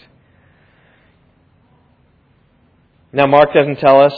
Now, Mark doesn't tell us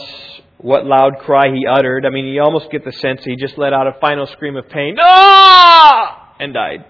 what loud cry he uttered. I mean, you almost get the sense he just let out a final scream of pain, ah! and died.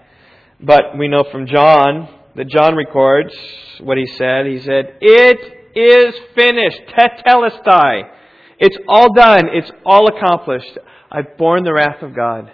But we know from John that John records what he said. He said, It is finished. Tetelestai. It's all done. It's all accomplished. I've borne the wrath of God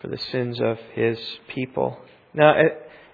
for the sins of his people. Now,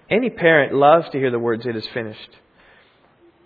any parent loves to hear the words, it is finished.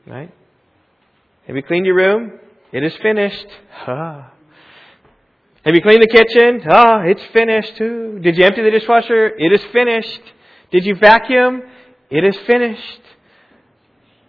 Right? Have you cleaned your room? It is finished. Ah. Have you cleaned the kitchen? Ah, it's finished too. Did you empty the dishwasher? It is finished. Did you vacuum? It is finished.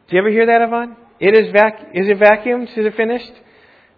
Do you ever hear that, Yvonne? It is vac. Is it vacuumed? Is it finished?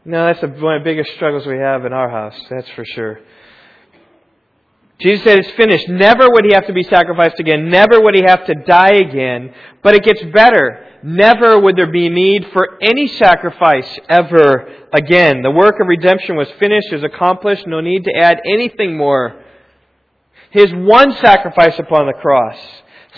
No, that's one of the biggest struggles we have in our house. That's for sure. Jesus said it's finished. Never would he have to be sacrificed again. Never would he have to die again. But it gets better. Never would there be need for any sacrifice ever again. The work of redemption was finished, was accomplished. No need to add anything more. His one sacrifice upon the cross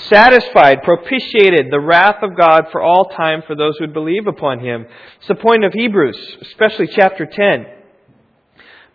satisfied, propitiated the wrath of God for all time for those who would believe upon him. It's the point of Hebrews, especially chapter 10.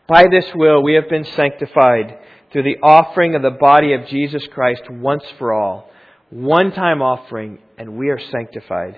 By this will we have been sanctified through the offering of the body of Jesus Christ once for all. One time offering, and we are sanctified.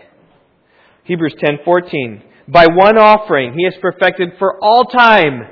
Hebrews 10:14. By one offering he has perfected for all time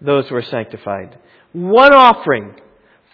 those who are sanctified. One offering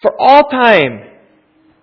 for all time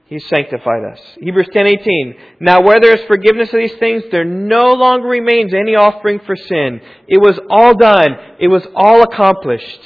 he sanctified us. Hebrews 10:18. Now where there is forgiveness of these things, there no longer remains any offering for sin. It was all done. It was all accomplished.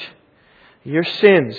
Your sins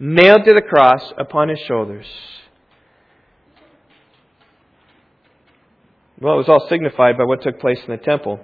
nailed to the cross upon his shoulders. Well, it was all signified by what took place in the temple.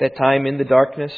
That time in the darkness,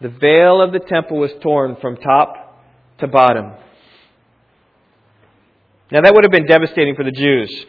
the veil of the temple was torn from top to bottom. Now, that would have been devastating for the Jews.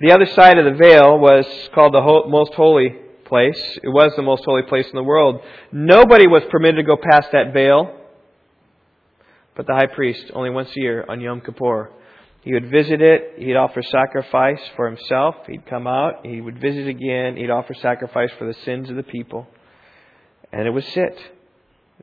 The other side of the veil was called the most holy place. It was the most holy place in the world. Nobody was permitted to go past that veil but the high priest only once a year on Yom Kippur. He would visit it, he'd offer sacrifice for himself, he'd come out, he would visit again, he'd offer sacrifice for the sins of the people. And it would sit,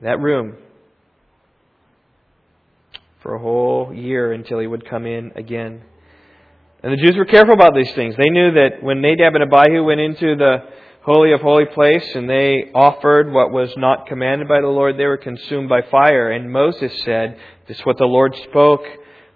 that room, for a whole year until he would come in again. And the Jews were careful about these things. They knew that when Nadab and Abihu went into the Holy of Holy Place and they offered what was not commanded by the Lord, they were consumed by fire. And Moses said, This is what the Lord spoke.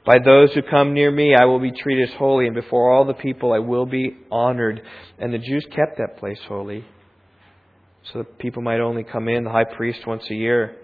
By those who come near me, I will be treated as holy, and before all the people, I will be honored. And the Jews kept that place holy. So that people might only come in, the high priest, once a year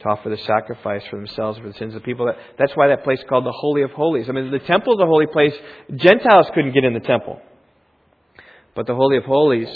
to offer the sacrifice for themselves for the sins of the people. That's why that place is called the Holy of Holies. I mean, the temple is a holy place. Gentiles couldn't get in the temple. But the Holy of Holies,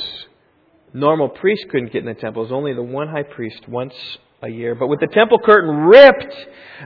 normal priests couldn't get in the temple. It was only the one high priest once a year. But with the temple curtain ripped,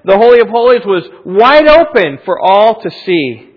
the Holy of Holies was wide open for all to see.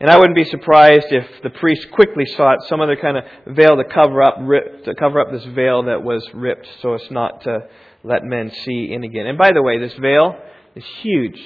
And I wouldn't be surprised if the priest quickly sought some other kind of veil to cover up, to cover up this veil that was ripped, so as not to let men see in again. And by the way, this veil is huge,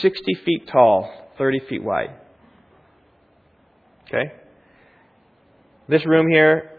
sixty feet tall, thirty feet wide. Okay, this room here,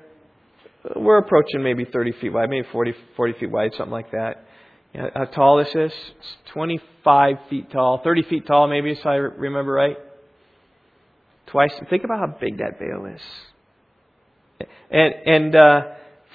we're approaching maybe 30 feet wide, maybe 40, 40 feet wide, something like that. You know, how tall this is? It's 25 feet tall, 30 feet tall, maybe, if I remember right. Twice. Think about how big that veil is. And, and uh,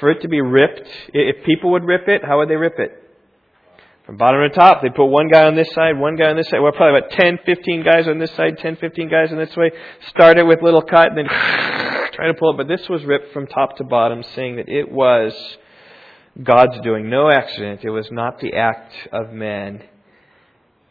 for it to be ripped, if people would rip it, how would they rip it? From bottom to top, they put one guy on this side, one guy on this side. Well, probably about 10, 15 guys on this side, 10, 15 guys on this way. Start it with little cut, and then try to pull it. But this was ripped from top to bottom, saying that it was God's doing, no accident. It was not the act of man.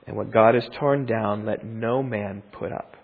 And what God has torn down, let no man put up.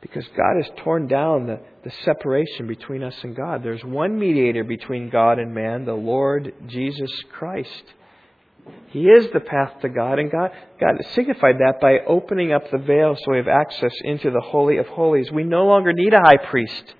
Because God has torn down the, the separation between us and God. There's one mediator between God and man, the Lord Jesus Christ. He is the path to God, and God, God signified that by opening up the veil so we have access into the Holy of Holies. We no longer need a high priest,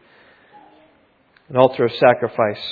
an altar of sacrifice.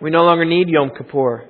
We no longer need Yom Kippur.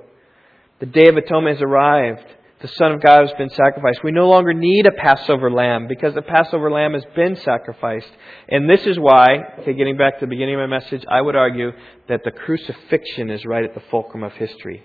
The Day of Atonement has arrived the Son of God has been sacrificed. We no longer need a Passover lamb because the Passover lamb has been sacrificed. And this is why, okay, getting back to the beginning of my message, I would argue that the crucifixion is right at the fulcrum of history.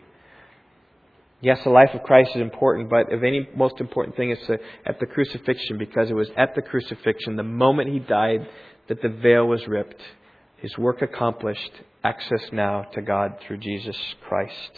Yes, the life of Christ is important, but if any most important thing is to, at the crucifixion because it was at the crucifixion, the moment he died, that the veil was ripped, his work accomplished, access now to God through Jesus Christ.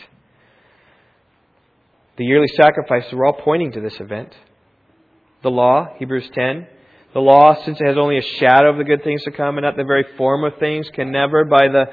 The yearly sacrifices were all pointing to this event. The law, Hebrews 10, The law, since it has only a shadow of the good things to come and not the very form of things, can never, by the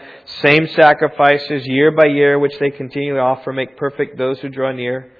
same sacrifices year by year, which they continually offer, make perfect those who draw near.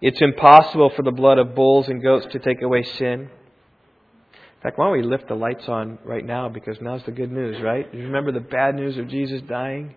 It's impossible for the blood of bulls and goats to take away sin. In fact, why don't we lift the lights on right now because now's the good news, right? You remember the bad news of Jesus dying?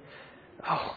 Oh.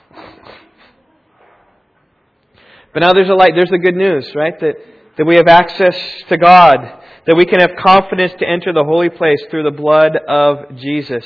But now there's a light, there's the good news, right? That, that we have access to God, that we can have confidence to enter the holy place through the blood of Jesus.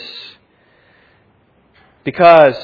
Because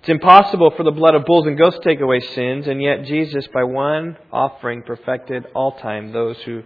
it's impossible for the blood of bulls and goats to take away sins, and yet Jesus, by one offering, perfected all time those who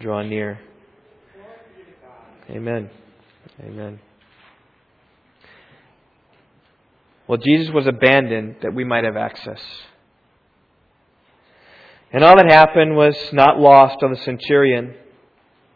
draw near. Amen. Amen. Well, Jesus was abandoned that we might have access. And all that happened was not lost on the centurion.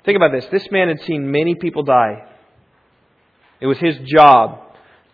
Think about this. This man had seen many people die. It was his job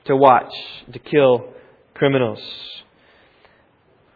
to watch, to kill criminals.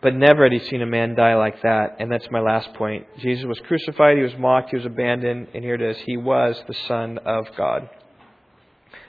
But never had he seen a man die like that. And that's my last point. Jesus was crucified, he was mocked, he was abandoned, and here it is. He was the Son of God.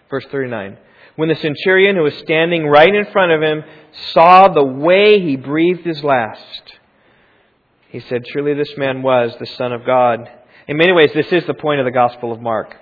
Verse 39. When the centurion who was standing right in front of him saw the way he breathed his last, he said, Truly this man was the Son of God. In many ways, this is the point of the Gospel of Mark.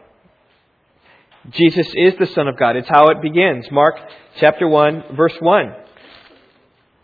Jesus is the Son of God. It's how it begins. Mark chapter 1, verse 1.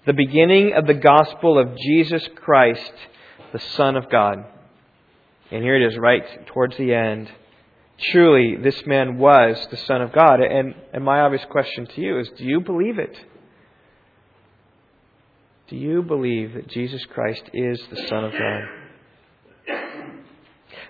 The beginning of the gospel of Jesus Christ, the Son of God. And here it is, right towards the end. Truly, this man was the Son of God. And, and my obvious question to you is do you believe it? Do you believe that Jesus Christ is the Son of God?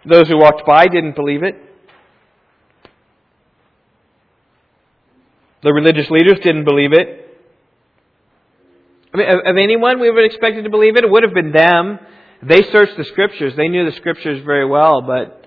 Those who walked by didn't believe it. The religious leaders didn't believe it. I mean, of anyone we would have expected to believe it, it would have been them. They searched the scriptures. They knew the scriptures very well, but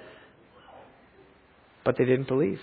but they didn't believe.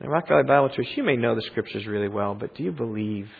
In Rock Valley Bible Church, you may know the scriptures really well, but do you believe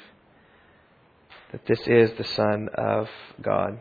that this is the Son of God?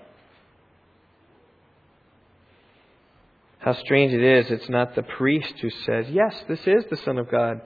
How strange it is, it's not the priest who says, Yes, this is the Son of God.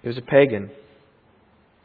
He was a pagan,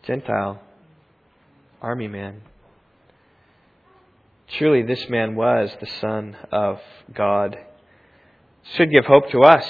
Gentile, army man. Truly, this man was the Son of God. Should give hope to us.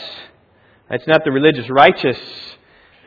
It's not the religious righteous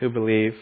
who believe.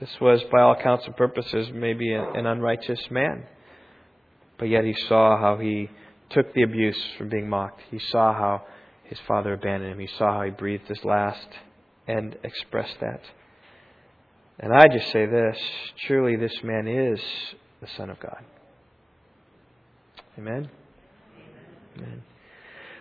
This was, by all counts and purposes, maybe an unrighteous man. But yet he saw how he took the abuse from being mocked. He saw how his father abandoned him. He saw how he breathed his last and expressed that. And I just say this truly, this man is the Son of God. Amen? Amen.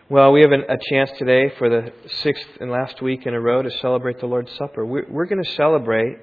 Well, we have a chance today for the sixth and last week in a row to celebrate the Lord's Supper. We're going to celebrate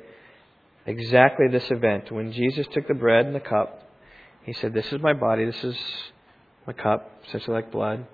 exactly this event. When Jesus took the bread and the cup, he said, This is my body, this is my cup, essentially like blood.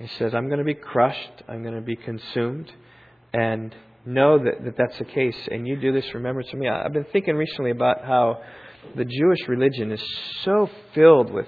He says, I'm going to be crushed, I'm going to be consumed, and know that, that that's the case, and you do this remembrance of me. I've been thinking recently about how the Jewish religion is so filled with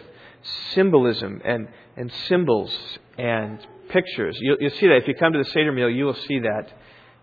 symbolism and, and symbols and pictures. You'll, you'll see that. If you come to the Seder meal, you will see that.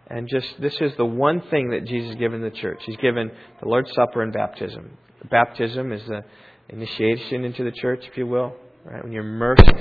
And just this is the one thing that Jesus has given the church. He's given the Lord's Supper and baptism. Baptism is the initiation into the church, if you will. Right? When you're immersed,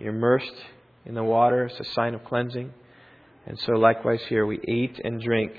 you're immersed in the water. It's a sign of cleansing. And so, likewise, here we eat and drink.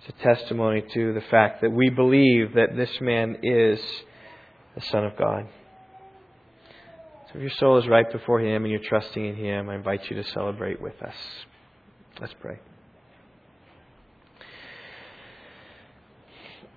It's a testimony to the fact that we believe that this man is the Son of God. So, if your soul is right before Him and you're trusting in Him, I invite you to celebrate with us. Let's pray.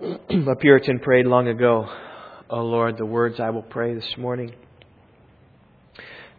A Puritan prayed long ago, O oh Lord, the words I will pray this morning.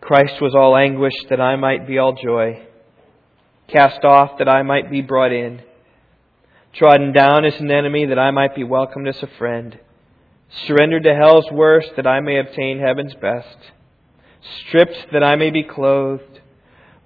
Christ was all anguish that I might be all joy cast off that I might be brought in, trodden down as an enemy that I might be welcomed as a friend, surrendered to hell's worst that I may obtain heaven's best, stripped that I may be clothed,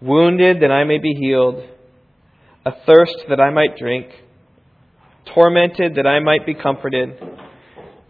wounded that I may be healed, athirst that I might drink, tormented that I might be comforted,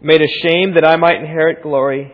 made ashamed that I might inherit glory,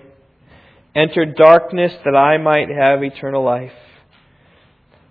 entered darkness that I might have eternal life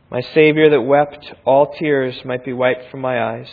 My Savior that wept, all tears might be wiped from my eyes.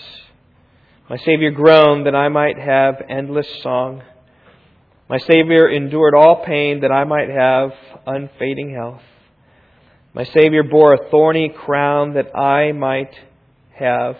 My Savior groaned that I might have endless song. My Savior endured all pain that I might have unfading health. My Savior bore a thorny crown that I might have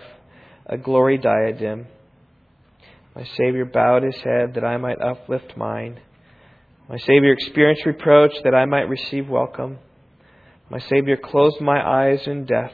a glory diadem. My Savior bowed his head that I might uplift mine. My Savior experienced reproach that I might receive welcome. My Savior closed my eyes in death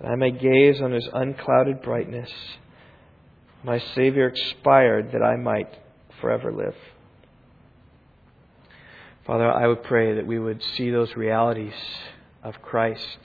that I may gaze on his unclouded brightness. My Savior expired that I might forever live. Father, I would pray that we would see those realities of Christ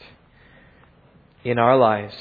in our lives,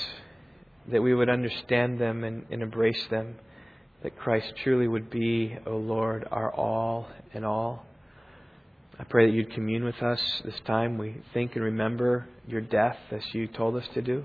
that we would understand them and, and embrace them, that Christ truly would be, O oh Lord, our all and all. I pray that you'd commune with us this time. We think and remember your death as you told us to do.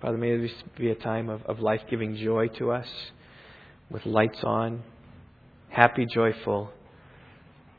Father, may this be a time of, of life giving joy to us with lights on, happy, joyful,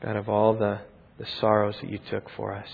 God, of all the, the sorrows that you took for us.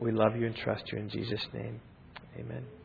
We love you and trust you in Jesus' name. Amen.